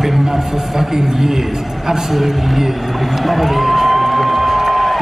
for fucking years. Absolutely years. I've been probably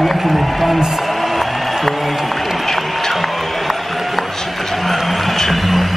working with guns for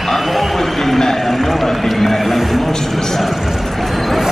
I've always been mad. I know I've been mad like most of us have.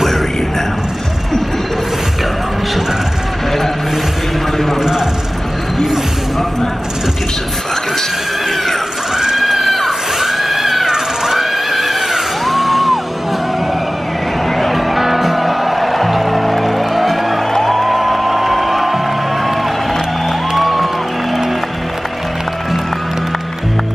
Where are you now? Don't answer that. I haven't been thinking whether you're mad. You think you're not mad. Who gives a fuck? It's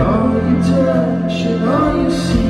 all you touch and all you see.